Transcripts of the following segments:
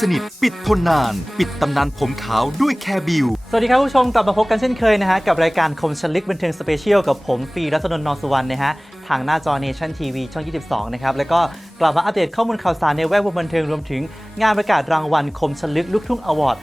สนิท ปิดทนนาน ปิดตำนานผมขาวด้วยแคร์บิว สวัสดีครับผู้ชมกลับมาพบกันเช่นเคยนะฮะ กับรายการคมชลิกบันเทิงสเปเชียลกับผมฟีรัตนนท์นอสุวรรณนะฮะ ทางหน้าจอเนชั่นทีวีช่อง 22 นะครับ แล้วก็กลับมาอัปเดตข้อมูลข่าวสารในแวดวงบันเทิงรวมถึงงานประกาศรางวัลคมชลึกลูกทุ่งอวอร์ด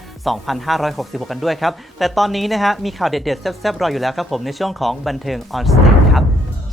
2566 กันด้วยครับ แต่ตอนนี้นะฮะมีข่าวเด็ดๆแซ่บๆรออยู่แล้วครับผมในช่วงของบันเทิงออนสเตจครับ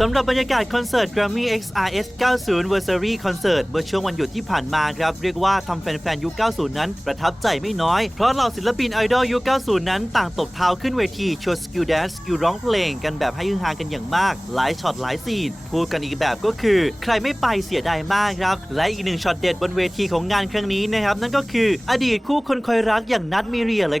สำหรับบรรยากาศคอนเสิร์ต Grammy XRS 90 Versary Concert เมื่อช่วงวันหยุดที่ผ่านมาครับ เรียกว่าทำแฟนๆ ยุค 90 นั้น ประทับใจไม่น้อย เพราะเหล่าศิลปินไอดอลยุค 90 นั้น ต่างตบเท้าขึ้นเวที โชว์สกิลแดนซ์สกิลร้องเพลงกันแบบให้ฮือฮากันอย่างมาก หลายช็อตหลายซีน พูดกันอีกแบบก็คือ ใครไม่ไปเสียดายมากครับ และอีกหนึ่งช็อตเด็ดบนเวทีของงานครั้งนี้นะครับนั่นก็คืออดีตคู่คนคอยรักอย่างนัทมีเรีย และ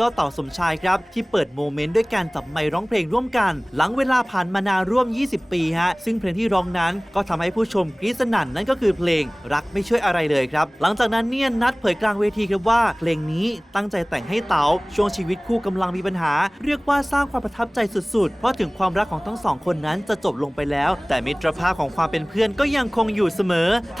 ก็ต่อสมชายครับที่เปิดโมเมนต์ด้วยการจับไมค์ร้องเพลงร่วมกัน หลังเวลาผ่านมานานร่วม 20 ปีฮะ ซึ่งเพลงที่ร้องนั้นก็ทำให้ผู้ชมกรี๊ดสนั่นนั่นก็คือเพลงรักไม่ช่วยอะไรเลยครับ หลังจากนั้นเนี่ยนัดเผยกลางเวทีครับว่าเพลงนี้ตั้งใจแต่งให้เต๋าช่วงชีวิตคู่กำลังมีปัญหา เรียกว่าสร้างความประทับใจสุดๆ เพราะถึงความรักของทั้งสองคนนั้นจะจบลงไปแล้ว แต่มิตรภาพของความเป็นเพื่อนก็ยังคงอยู่เสมอท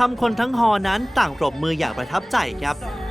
ำคนทั้งฮอนั้นต่างปรบมืออย่างประทับใจครับ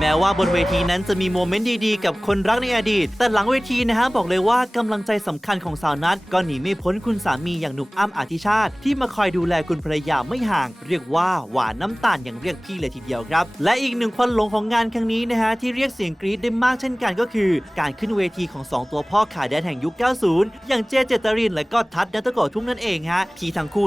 แม้ว่าบนเวทีนั้นจะมีโมเมนต์ดีๆ กับคนรักในอดีต แต่หลังเวทีนะฮะบอกเลยว่ากำลังใจสำคัญของสาวนัทก็หนีไม่พ้นคุณสามีอย่างหนุ่มอ้ำอธิชาติ ที่มาคอยดูแลคุณภรรยาไม่ห่าง เรียกว่าหวานน้ำตาลอย่างเรียกพี่เลยทีเดียวครับ และอีกหนึ่งควันหลงของงานครั้งนี้นะฮะที่เรียกเสียงกรี๊ดได้มากเช่นกันก็คือ การขึ้นเวทีของสองตัวพ่อขาแดนแห่งยุค 90 อย่างเจเจตริน และก็ทัศน์นัตโกทุ่งนั่นเองฮะที่ทั้งคู่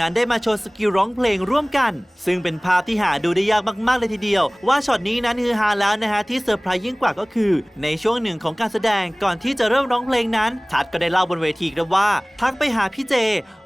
นั้นได้มาโชว์สกิลร้องเพลงร่วมกัน ซึ่งเป็นภาพที่หาดูได้ยากมากๆเลยทีเดียว ว่าช็อตนี้นั้นฮือฮาแล้วนะฮะที่เซอร์ไพรส์ยิ่งกว่าก็คือ ในช่วงหนึ่งของการแสดงก่อนที่จะเริ่มร้องเพลงนั้น ทัดก็ได้เล่าบนเวทีครับว่า ทักไปหาพี่เจ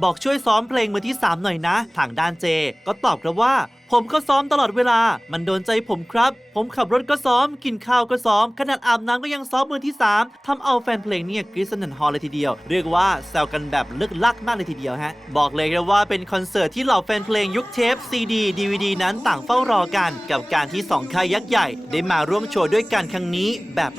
บอกช่วยซ้อมเพลงมือที่ 3 หน่อยนะ ทางด้านเจ ก็ตอบครับว่า ผมก็ซ้อมตลอดเวลา มันโดนใจผมครับ ผมขับรถก็ซ้อม กินข้าวก็ซ้อม ขนาดอาบน้ำก็ยังซ้อมมือที่ 3ทำเอาแฟนเพลงเนี่ยกรี๊ดสนั่นฮอลเลยทีเดียว เรียกว่าแซวกันแบบลึกลักมากเลยทีเดียวฮะ บอกเลยครับว่าเป็นคอนเสิร์ตที่เหล่าแฟนเพลงยุคเทปซีดีดีวีดีนั้นต่างเฝ้ารอกัน กับการที่สองค่ายยักษ์ใหญ่ ได้มาร่วมโชว์ด้วยกันครั้งนี้แบบป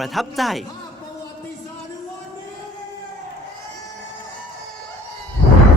ระทับใจ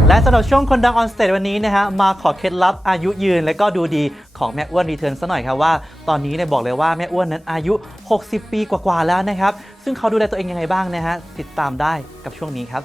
และสำหรับช่วงคนดังออนสเตจวันนี้นะฮะมาขอเคล็ดลับอายุยืนและก็ดูดีของแม่อ้วนรีเทิร์นซะหน่อยครับว่าตอนนี้เนี่ยบอกเลยว่าแม่อ้วนนั้นอายุ 60 ปีกว่าๆแล้วนะครับ ซึ่งเขาดูแลตัวเองยังไงบ้างนะฮะติดตามได้กับช่วงนี้ครับ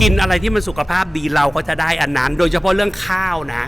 กินอะไรที่มันสุขภาพดีเราก็จะได้อันนั้น โดยเฉพาะเรื่องข้าวนะ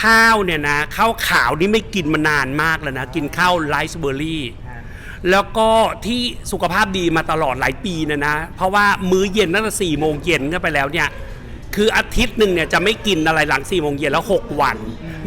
ข้าวเนี่ยนะข้าวขาวนี่ไม่กินมานานมากแล้วนะ กินข้าวไรซ์เบอร์รี่แล้วก็ที่สุขภาพดีมาตลอดหลายปีเนะนะ เพราะว่ามื้อเย็นตั้งแต่สี่โมงเย็นก็ไปแล้วเนี่ย คืออาทิตย์หนึ่งเนี่ยจะไม่กินอะไรหลัง4ี่โมงเย็นแล้ว 6 วัน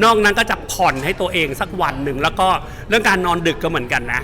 นอกนั้นก็จะผ่อนให้ตัวเองสักวันหนึ่งแล้วก็เรื่องการนอนดึกก็เหมือนกันนะ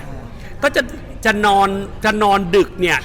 ก็จะจะนอนจะนอนดึกเนี่ย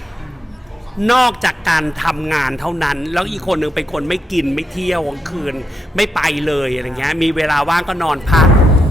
นอกจากการทำงานเท่านั้น แล้วอีกคนหนึ่งเป็นคนไม่กินไม่เที่ยวกลางคืนไม่ไปเลยอะไรเงี้ยมีเวลาว่างก็นอนพัก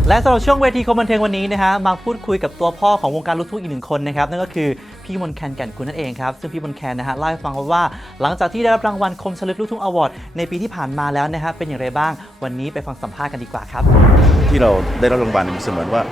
และสำหรับช่วงเวทีคมบันเทิงวันนี้นะฮะมาพูดคุยกับตัวพ่อของวงการลูกทุ่งอีกหนึ่งคนนะครับนั่นก็คือพี่มนแคนแก่นคุณนั่นเองครับซึ่งพี่มนแคนนะฮะเล่าให้ฟังว่า หลังจากที่ได้รับรางวัลคมชลึกลูกทุ่งอวอร์ดในปีที่ผ่านมาแล้วนะฮะเป็นอย่างไรบ้าง วันนี้ไปฟังสัมภาษณ์กันดีกว่าครับ ที่เราได้รับรางวัลเสมือนว่า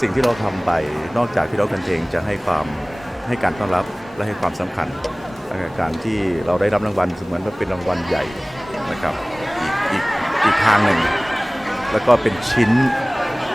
สิ่งที่เราทำไปนอกจากพี่น้องกันเองจะให้ความให้การต้อนรับและให้ความสำคัญการที่เราได้รับรางวัลเสมือนว่าเป็นรางวัลใหญ่นะครับอีกอีกอีกทางหนึ่ง แล้วก็เป็นชิ้น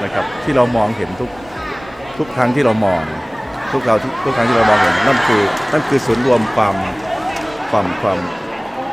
นะครับที่เรามองเห็นทุกทุกครั้งที่เรามอง ทุกเราท,ทุกครั้งที่เรามองเห็นนั่นคือนั่นคือศูนย์รวมความความความ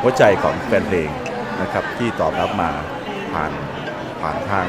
หัวใจของแฟนเพลงนะครับที่ตอบรับมาผ่านผ่านทาง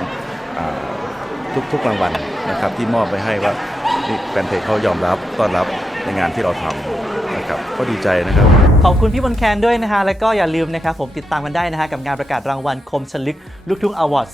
ทุกทุกรางวัลนะครับที่มอบไปให้ว่านี่แฟนเพลงเขายอมรับต้อนรับในงานที่เราทำ ครับก็ดีใจนะครับ ขอบคุณพี่มนแคนด้วยนะฮะ และก็อย่าลืมนะครับผมติดตามกันได้นะฮะ กับงานประกาศรางวัลคมชลึกลูกทุ่งอวอร์ด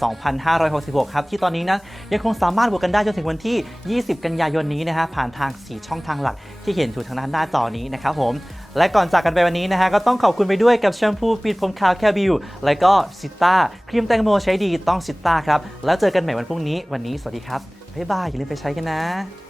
2566 ครับ ที่ตอนนี้นั้นยังคงสามารถโหวตกันได้จนถึงวันที่ 20 กันยายนนี้นะฮะ ผ่านทาง 4 ช่องทางหลัก ที่เห็นอยู่ทางด้านหน้าจอนี้นะครับผมและก่อนจากกันไปวันนี้นะฮะ ก็ต้องขอบคุณไปด้วยกับแชมพูปิดผมขาวแคบิวและก็ซิต้าครีมแตงโมใช้ดีต้องซิต้าครับแล้วเจอกันใหม่วันพรุ่งนี้วันนี้สวัสดีครับบ๊ายบายอย่าลืมไปใช้กันนะ